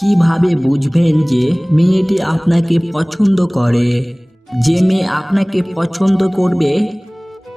কীভাবে বুঝবেন যে মেয়েটি আপনাকে পছন্দ করে? যে মেয়ে আপনাকে পছন্দ করবে,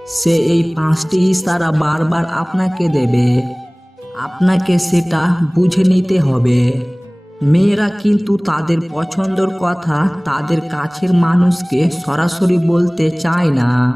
সে এই পাঁচটি ইশারা বারবার আপনাকে দেবে। আপনাকে সেটা বুঝে নিতে হবে। মেয়েরা কিন্তু তাদের পছন্দর কথা তাদের কাছের মানুষকে সরাসরি বলতে চায় না।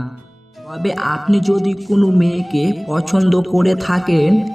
তবে আপনি যদি কোনো মেয়েকে পছন্দ করে থাকেন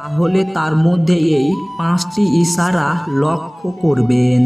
তাহলে তার মধ্যে এই পাঁচটি ইশারা লক্ষ্য করবেন।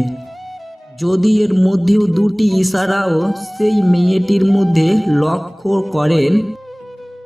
যদি এর মধ্যেও দুটি ইশারাও সেই মেয়েটির মধ্যে লক্ষ্য করেন,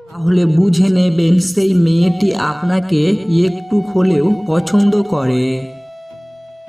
তাহলে বুঝে নেবেন সেই মেয়েটি আপনাকে একটু হলেও পছন্দ করে।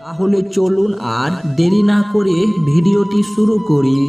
তাহলে চলুন আর দেরি না করে ভিডিওটি শুরু করি।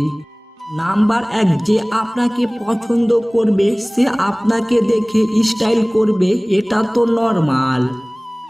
নাম্বার এক, যে আপনাকে পছন্দ করবে, সে আপনাকে দেখে স্টাইল করবে, এটা তো নর্মাল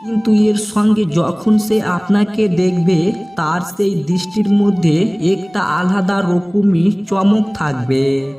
কিন্তু এর সঙ্গে যখন সে আপনাকে দেখবে, তার সেই দৃষ্টির মধ্যে একটা আলাদা রকমই চমক থাকবে।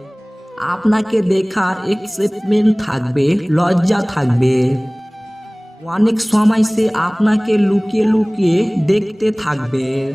আপনাকে দেখার এক্সাইটমেন্ট থাকবে, লজ্জা থাকবে। অনেক সময় সে আপনাকে লুকিয়ে লুকিয়ে দেখতে থাকবে।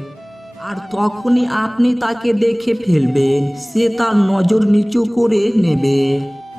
আর তখনই আপনি তাকে দেখে ফেলবেন সে তার নজর নিচু করে নেবে।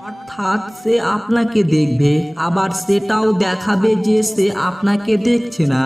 অর্থাৎ সে আপনাকে দেখবে, আবার সেটাও দেখাবে যে সে আপনাকে দেখছে না।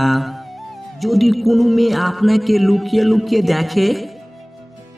যদি কোনো মেয়ে আপনাকে লুকিয়ে লুকিয়ে দেখে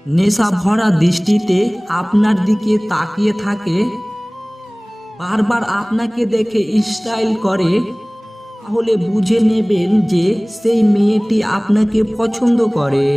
নেশা ভরা দৃষ্টিতে আপনার দিকে তাকিয়ে থাকে, বারবার আপনাকে দেখে স্টাইল করে তাহলে বুঝে নেবেন যে সেই মেয়েটি আপনাকে পছন্দ করে।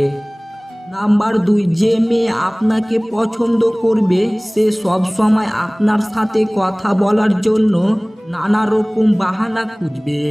নাম্বার দুই, যে মেয়ে আপনাকে পছন্দ করবে, সে সব সময় আপনার সাথে কথা বলার জন্য নানা রকম বাহানা খুঁজবে।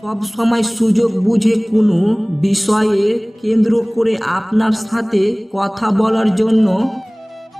সব সময় সুযোগ বুঝে কোনো বিষয়ে কেন্দ্র করে আপনার সাথে কথা বলার জন্য।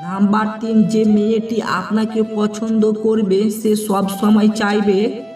নাম্বার তিন, যে মেয়েটি আপনাকে পছন্দ করবে, সে সব সময় চাইবে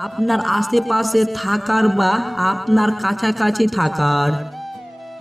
আপনার আশেপাশে থাকার বা আপনার কাছাকাছি থাকার।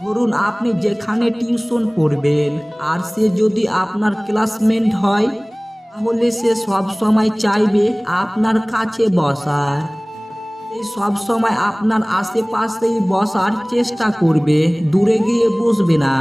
ধরুন আপনি যেখানে টিউশন পড়বেন, আর সে যদি আপনার ক্লাসমেট হয়, তাহলে সে সব সময় চাইবে আপনার কাছে বসার। সে সব সময় আপনার আশেপাশেই বসার চেষ্টা করবে, দূরে গিয়ে বসবে না।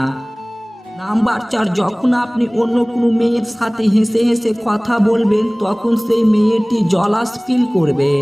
নাম্বার চার, যখন আপনি অন্য কোনো মেয়ের সাথে হেসে হেসে কথা বলবেন, তখন সেই মেয়েটি জলাস ফিল করবে।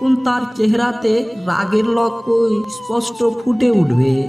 তখন তার চেহারাতে রাগের লক্ষ্য স্পষ্ট ফুটে উঠবে।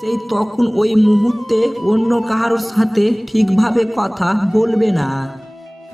সেই তখন ওই মুহূর্তে অন্য কারোর সাথে ঠিকভাবে কথা বলবে না।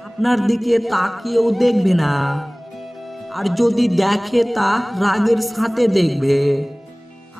আপনার দিকে তাকিয়েও দেখবে না। আর যদি দেখে, তা রাগের সাথে দেখবে।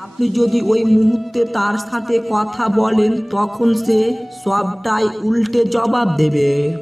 আপনি যদি ওই মুহূর্তে তার সাথে কথা বলেন, তখন সে সবটাই উল্টে জবাব দেবে।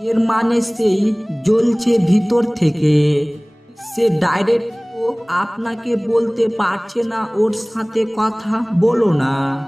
এর মানে সেই জ্বলছে ভিতর থেকে। সে ডাইরেক্ট ও আপনাকে বলতে পারছে না ওর সাথে কথা। বলো না।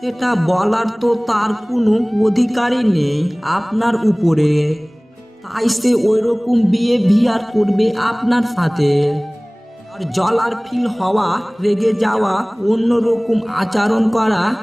সেটা বলার তো তার কোনো অধিকারই নেই আপনার উপরে। তাই সে ওই রকম বিয়ে ভিয়ার করবে আপনার সাথে। আর জলার ফিল হওয়া, রেগে যাওয়া অন্য রকম আচরণ করা।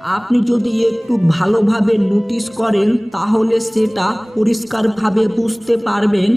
আপনি যদি একটু ভালোভাবে নোটিশ করেন, তাহলে সেটা পরিষ্কারভাবে বুঝতে পারবেন।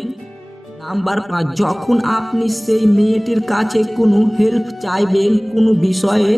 নাম্বার পাঁচ যখন আপনি সেই মেয়েটির কাছে কোনো হেল্প চাইবেন কোনো বিষয়ে